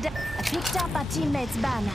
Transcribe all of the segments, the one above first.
Picked up our teammate's banner.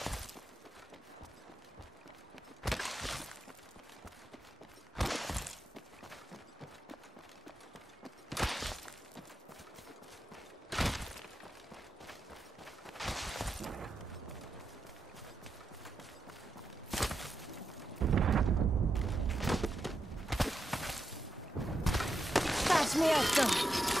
Mnie jak to.